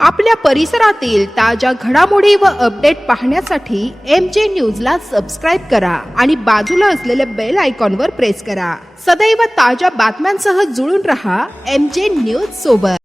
आपल्या परिसरातील ताज्या घडामोडी व अपडेट पाहण्यासाठी एम जे न्यूजला सबस्क्राईब करा आणि बाजूला असलेल्या बेल आयकॉनवर प्रेस करा. सदैव ताज्या बातम्यांसह जुळून रहा एम जे न्यूज सोबत.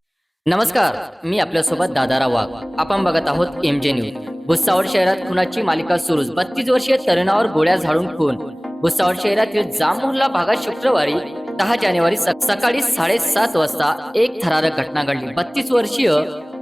नमस्कार मी आपल्यासोबत दादा वाघ. आपण बघत आहोत एम जे न्यूज भुसावळ शहरात खुनाची मालिका सुरूच. बत्तीस वर्षीय तरुणावर गोळ्या झाडून खून. भुसावळ शहरातील जांभुर्ला भागात शुक्रवारी दहा जानेवारी सकाळी साडेसात वाजता एक थरारक घटना घडली. बत्तीस वर्षीय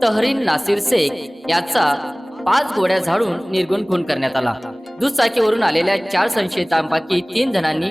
तहरीन नासिर शेख याचा पाच गोळ्या झाडून निर्गुण खून करण्यात आला. दुचाकीवरून आलेल्या चार संशयितांपैकी तीन जणांनी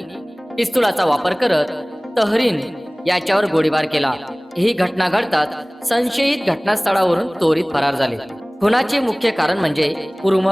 पिस्तुलाचा वापर करत तहरीन याच्यावर गोळीबार केला. ही घटना घडताच संशयित घटनास्थळावरून त्वरित फरार झाले. खुनाचे मुख्य कारण म्हणजे पूर्व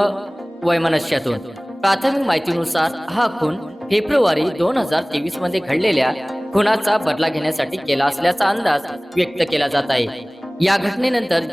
वैमनस्यातून. प्राथमिक माहितीनुसार हा खून फेब्रुवारी दोन हजार तेवीसमध्ये घडलेल्या खुनाचा बदला घेण्यासाठी केला असल्याचा अंदाज व्यक्त केला जात आहे. या घटनेनंतर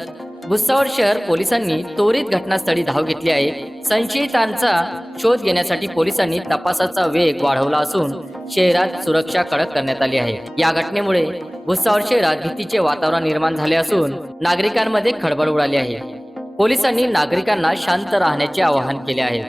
भुसावळ शहर पोलिसांनी त्वरित घटनास्थळी धाव घेतली आहे. संशयितांचा शोध घेण्यासाठी पोलिसांनी तपासाचा वेग वाढवला असून शहरात सुरक्षा कडक करण्यात आली आहे. या घटनेमुळे भुसावळ शहरात भीतीचे वातावरण निर्माण झाले असून नागरिकांमध्ये खळबळ उडाली आहे. पोलिसांनी नागरिकांना शांत राहण्याचे आवाहन केले आहे.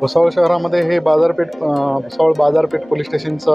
भुसावळ शहरामध्ये हे बाजारपेठ भुसावळ बाजारपेठ पोलीस स्टेशनचा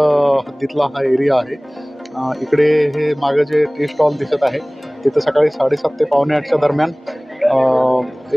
हद्दीतला हा एरिया आहे. इकडे हे मागं जे टी स्टॉल दिसत आहे तिथं सकाळी साडेसात ते पावणे आठच्या दरम्यान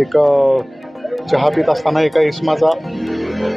एक चहा पित असताना एका इसमाचा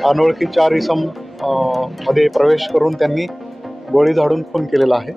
अनोळखी चार इसममध्ये प्रवेश करून त्यांनी गोळी झाडून खून केलेला आहे.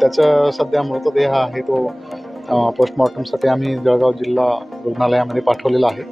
त्याचा सध्या मृतदेह आहे तो पोस्टमॉर्टमसाठी आम्ही जळगाव जिल्हा रुग्णालयामध्ये पाठवलेला आहे.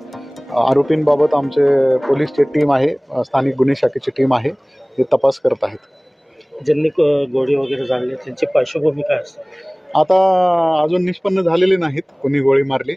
आरोपींबाबत आमचे पोलीसची टीम आहे स्थानिक गुन्हे शाखेची टीम आहे ते तपास करत आहेत. ज्यांनी क- गोळी वगैरे झाडली त्यांची पार्श्वभूमी काय असते? आता अजून निष्पन्न झालेले नाहीत कोणी गोळी मारली.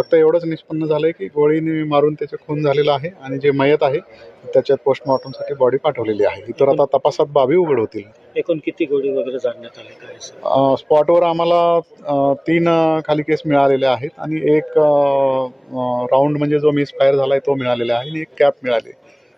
फक्त एवढंच निष्पन्न झालं आहे की गोळीने मारून त्याचे खून झालेला आहे आणि जे मयत आहे त्याच्यात पोस्टमॉर्टमसाठी बॉडी पाठवलेली आहे. इतर आता तपासात बाबी उघड होतील. एकूण किती गोळी वगैरे झाडण्यात आले स्पॉटवर आम्हाला तीन खाली केस मिळालेले आहेत आणि एक राऊंड म्हणजे जो मिस फायर झाला आहे तो मिळालेला आहे आणि एक कॅप मिळाली.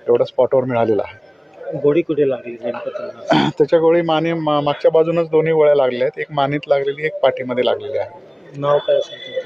एवढं स्पॉटवर मिळालेलं आहे. गोळी कुठे लागली त्याच्या गोळी माने मागच्या बाजूनच दोन्ही गोळ्या लागलेल्या आहेत. एक मानेत लागलेली एक पाठीमध्ये लागलेली आहे. नाव काय असेल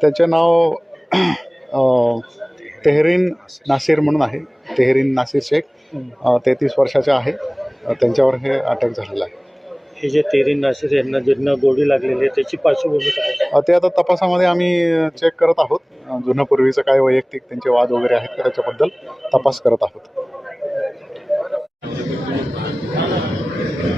त्यांचं नाव तेहरीन नासिर म्हणून आहे. तेहरीन नासिर शेख. तेहतीस वर्षाचे आहे. त्यांच्यावर हे अटॅक झालेला आहे. हे जे तेरीन नाशिर यांना ज्यांना गोळी लागलेली आहे त्याची पार्श्वभूमी काय? ते आता तपासामध्ये आम्ही चेक करत आहोत. अ, जुनं पूर्वीचं काय वैयक्तिक त्यांचे वाद वगैरे आहेत का त्याच्याबद्दल तपास करत आहोत.